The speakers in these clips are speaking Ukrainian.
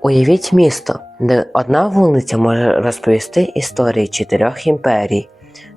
Уявіть місто, де одна вулиця може розповісти історії чотирьох імперій,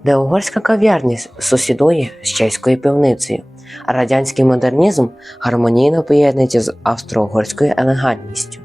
де угорська кав'ярня сусідує з чеською пивницею, а радянський модернізм гармонійно поєднується з австро-угорською елегантністю.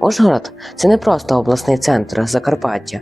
Ужгород це не просто обласний центр Закарпаття,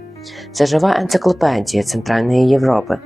це жива енциклопедія Центральної Європи,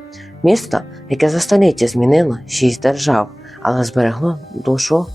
місто, яке за століття змінило шість держав, але зберегло душу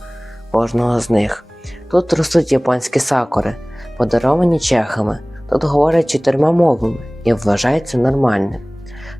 кожного з них. Тут ростуть японські сакури, подаровані чехами, тут говорять чотирма мовами і вважається нормальним.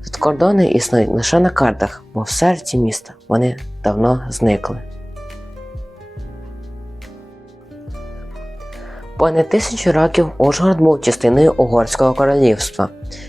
Тут кордони існують лише на картах, бо в серці міста вони давно зникли. Понад тисячу років Ужгород був частиною Угорського королівства.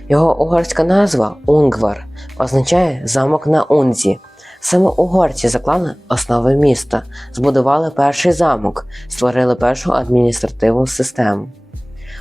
Його угорська назва Унгвар означає замок на Унзі. Саме угорці заклали основи міста, збудували перший замок, створили першу адміністративну систему.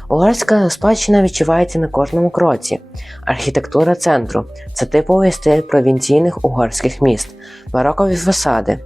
Угорська спадщина відчувається на кожному кроці. Архітектура центру це типовий стиль провінційних угорських міст, барокові фасади,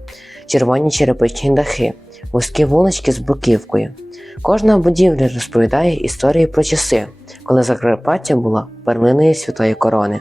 червоні черепичні дахи, вузькі вулички з бруківкою. Кожна будівля розповідає історії про часи, коли Закарпаття була перлиною святої корони.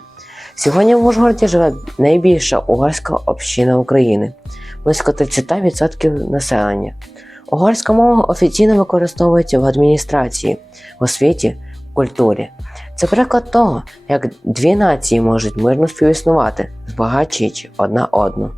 Сьогодні в Ужгороді живе найбільша угорська община України близько 30% населення. Угорська мова офіційно використовується в адміністрації, в освіті, в культурі. Це приклад того, як дві нації можуть мирно співіснувати, збагачуючи одна одну.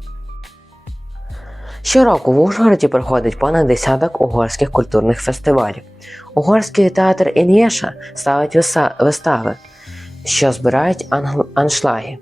Щороку в Ужгороді проходить понад десяток угорських культурних фестивалів. Угорський театр Ільєша ставить вистави, що збирають аншлаги.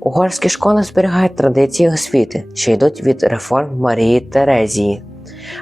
Угорські школи зберігають традиції освіти, що йдуть від реформ Марії Терезії.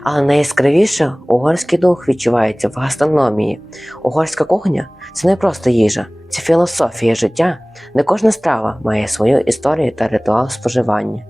Але найяскравіше угорський дух відчувається в гастрономії. Угорська кухня це не просто їжа, це філософія життя, де кожна страва має свою історію та ритуал споживання.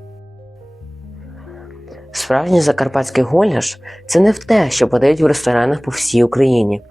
Справжній закарпатський гуляш це не в те, що подають в ресторанах по всій Україні.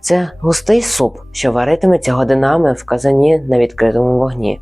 Це густий суп, що варитиметься годинами в казані на відкритому вогні.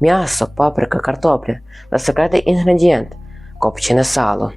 М'ясо, паприка, картопля та секретний інгредієнт копчене сало.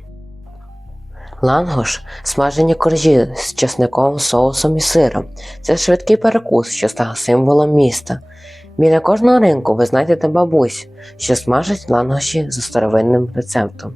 Лангош смажені коржі з чесником, соусом і сиром. Це швидкий перекус, що став символом міста. Біля кожного ринку ви знайдете бабусь, що смажить лангоші за старовинним рецептом.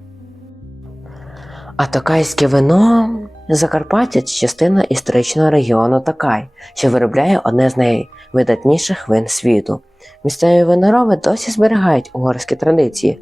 А токайське вино Закарпаття це частина історичного регіону Такай, що виробляє одне з найвидатніших вин світу. Місцеві винороби досі зберігають угорські традиції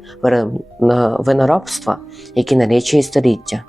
виноробства, які налічують століття.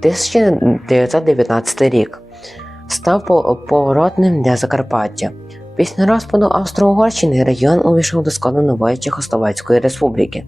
1919 рік став поворотним для Закарпаття. Після розпаду Австро-Угорщини регіон увійшов до складу нової Чехословацької республіки.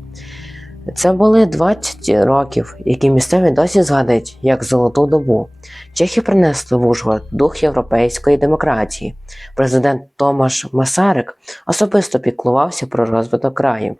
Це були 20 років, які місцеві досі згадують як золоту добу. Чехи принесли в Ужгород дух європейської демократії. Президент Томаш Масарик особисто піклувався про розвиток краю.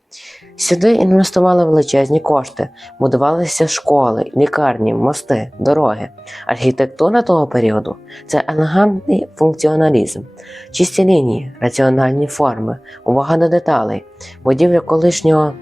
Сюди інвестували величезні кошти, будувалися школи, лікарні, мости, дороги. Архітектура того періоду це елегантний функціоналізм, чисті лінії, раціональні форми, увага до деталей, будівля колишнього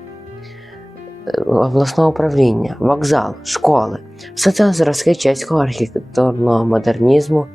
обласного управління, вокзал, школи. Все це зразки чеського архітектурного модернізму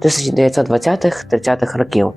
1920-30-х років.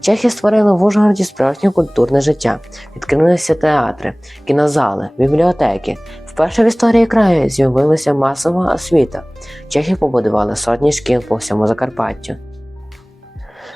Чехи створили в Ужгороді справжнє культурне життя, відкрилися театри, кінозали, бібліотеки. Вперше в історії краю з'явилася масова освіта. Чехи побудували сотні шкіл по всьому Закарпаттю.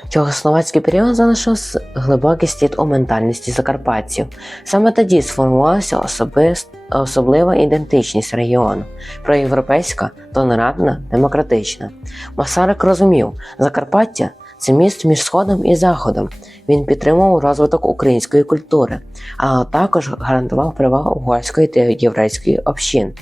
Чехословацький період залишив глибокий слід у ментальності закарпатців. Саме тоді сформувалася особис- особлива ідентичність регіону проєвропейська, толерантна, демократична. Масарик розумів, Закарпаття це міст між Сходом і Заходом. Він підтримував розвиток української культури, але також гарантував права угорської та єврейської общин.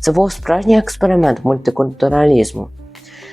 Це був справжній експеримент мультикультуралізму.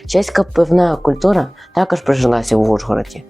Чеська пивна культура також прижилася в Ужгороді.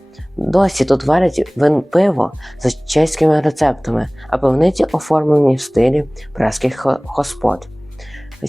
Досі тут варять вин пиво за чеськими рецептами, а пивниці оформлені в стилі праських господ.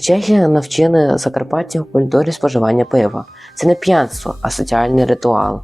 Чехи навчили Закарпаття в культурі споживання пива. Це не п'янство, а соціальний ритуал.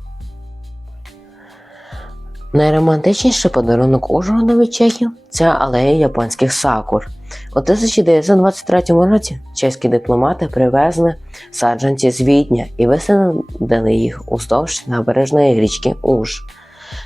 Найромантичніший подарунок Ужгорода від чехів це алея японських сакур. У 1923 році чеські дипломати привезли саджанці з Відня і висадили їх уздовж набережної річки Уж.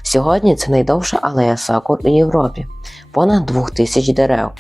Сьогодні це найдовша алея сакур у Європі, понад двох тисяч дерев.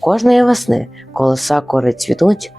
Кожної весни, коли сакури цвітуть,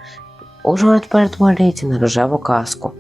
Ужгород перетворюється на рожеву казку.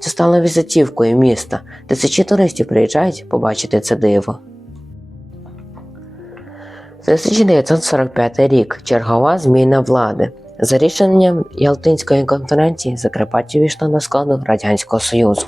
Це стало візитівкою міста. Тисячі туристів приїжджають побачити це диво. 1945 рік чергова зміна влади. За рішенням Ялтинської конференції Закарпаття війшло до складу Радянського Союзу.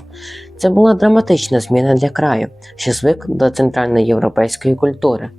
Це була драматична зміна для краю, що звик до центральноєвропейської культури.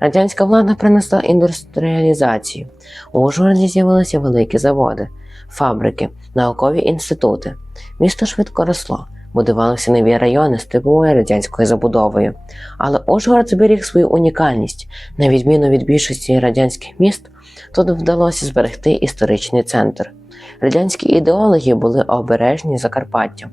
Радянська влада принесла індустріалізацію. У Ужгороді з'явилися великі заводи, фабрики, наукові інститути. Місто швидко росло, будувалися нові райони з типовою радянською забудовою. Але Ужгород зберіг свою унікальність. На відміну від більшості радянських міст, тут вдалося зберегти історичний центр. Радянські ідеологи були обережні Закарпаття,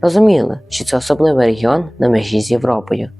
розуміли, що це особливий регіон на межі з Європою.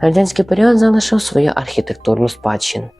Радянський період залишив свою архітектурну спадщину.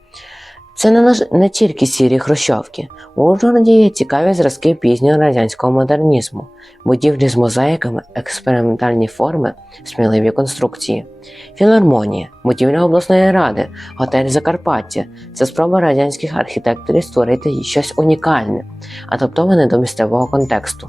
Це не, не тільки сірі хрущовки. У Ужгороді є цікаві зразки пізнього радянського модернізму, будівлі з мозаїками, експериментальні форми, сміливі конструкції. Філармонія, будівля обласної ради, готель Закарпаття це спроба радянських архітекторів створити щось унікальне, адаптоване до місцевого контексту.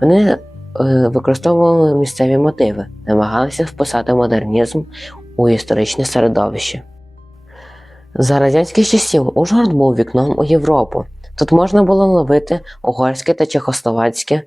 Вони е, використовували місцеві мотиви, намагалися вписати модернізм у історичне середовище. За радянських часів Ужгород був вікном у Європу. Тут можна було ловити угорське та чехословацьке е,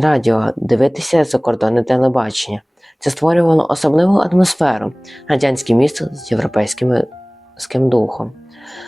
радіо, дивитися закордонне телебачення. Це створювало особливу атмосферу, радянське місто з європейським духом.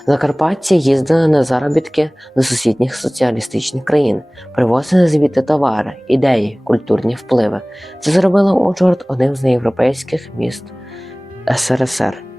Закарпатці їздили на заробітки до сусідніх соціалістичних країн, привозили звідти товари, ідеї, культурні впливи. Це зробило Ужгород одним з найєвропейських міст СРСР.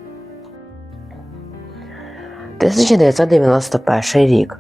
1991 рік.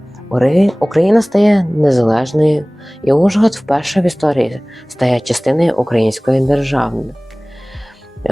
Україна стає незалежною, і Ужгород вперше в історії стає частиною української держави.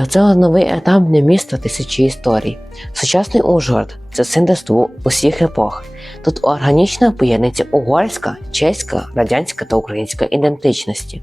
Це новий етап для міста тисячі історій. Сучасний Ужгород це синтез усіх епох. Тут органічно поєднується угорська, чеська, радянська та українська ідентичності.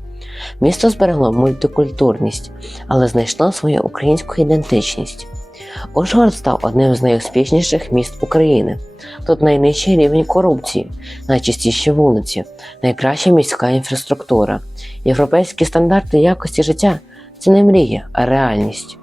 Місто зберегло мультикультурність, але знайшло свою українську ідентичність. Ужгород став одним з найуспішніших міст України. Тут найнижчий рівень корупції, найчистіші вулиці, найкраща міська інфраструктура. Європейські стандарти якості життя це не мрія, а реальність.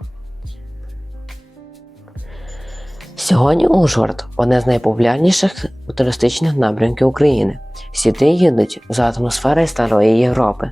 Сьогодні Ужгород одне з найпопулярніших туристичних напрямків України. Сюди їдуть за атмосферою старої Європи,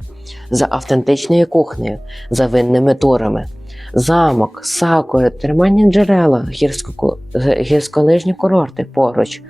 за автентичною кухнею, за винними турами. Замок, сакури, термальні джерела, гірсько- гірськолижні курорти поруч.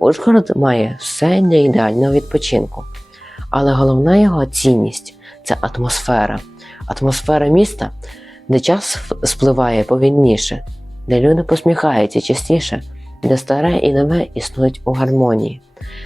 Ужгород має все для ідеального відпочинку. Але головна його цінність це атмосфера. Атмосфера міста, де час спливає повільніше, де люди посміхаються частіше, де старе і нове існують у гармонії.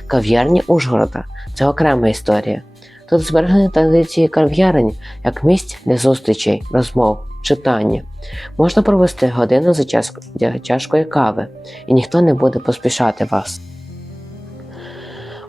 Кав'ярні Ужгорода це окрема історія. Тут зберегли традиції кав'ярень як місць для зустрічей, розмов, читання. Можна провести годину за чашкою кави, і ніхто не буде поспішати вас.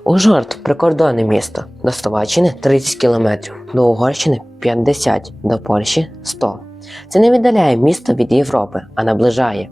Ужгород прикордонне місто. До Словаччини 30 км, до Угорщини 50, до Польщі 100. Це не віддаляє місто від Європи, а наближає.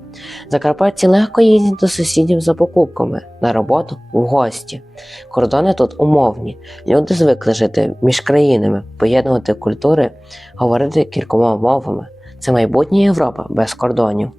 Закарпатці легко їздять до сусідів за покупками, на роботу, в гості. Кордони тут умовні. Люди звикли жити між країнами, поєднувати культури, говорити кількома мовами. Це майбутнє Європа без кордонів.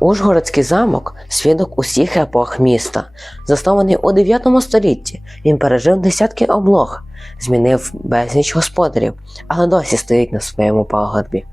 Ужгородський замок свідок усіх епох міста. Заснований у 9 столітті, він пережив десятки облог, змінив безліч господарів, але досі стоїть на своєму пагорбі.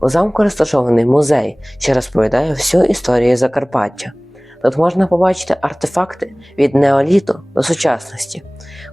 У замку розташований музей, що розповідає всю історію Закарпаття. Тут можна побачити артефакти від неоліту до сучасності.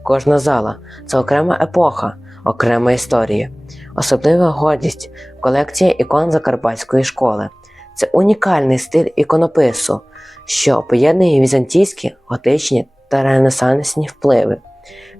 Кожна зала це окрема епоха, окрема історія, особлива гордість колекція ікон Закарпатської школи. Це унікальний стиль іконопису, що поєднує візантійські, готичні та ренесансні впливи.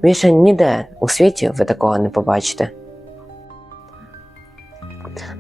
Більше ніде у світі ви такого не побачите.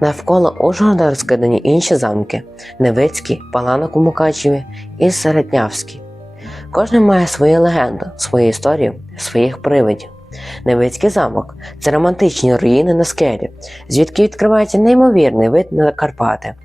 Навколо Ужгорода розкидані інші замки Невицький, Паланок у Мукачеві і Середнявський. Кожен має свою легенду, свою історію, своїх привидів. Невицький замок це романтичні руїни на скелі, звідки відкривається неймовірний вид на Карпати.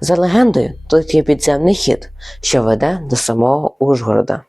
За легендою, тут є підземний хід, що веде до самого Ужгорода.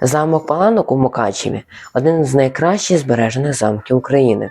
Замок Паланок у Мукачеві один з найкращих збережених замків України.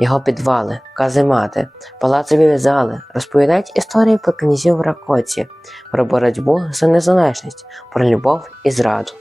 Його підвали, каземати, палацові зали розповідають історії про князів Ракоці, про боротьбу за незалежність, про любов і зраду.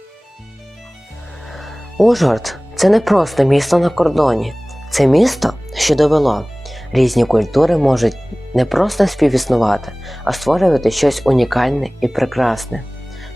Ужгород це не просто місто на кордоні, це місто, що довело. Різні культури можуть не просто співіснувати, а створювати щось унікальне і прекрасне.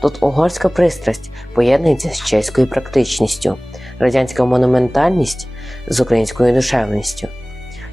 Тут угорська пристрасть поєднується з чеською практичністю, радянська монументальність з українською душевністю.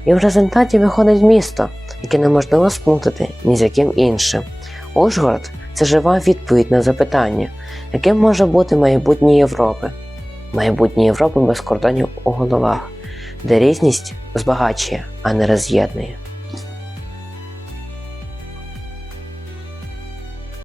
І в результаті виходить місто, яке неможливо сплутати ні з яким іншим. Ужгород це жива відповідь на запитання, яким може бути майбутнє Європи. Майбутнє Європи без кордонів у головах, де різність збагачує, а не роз'єднує.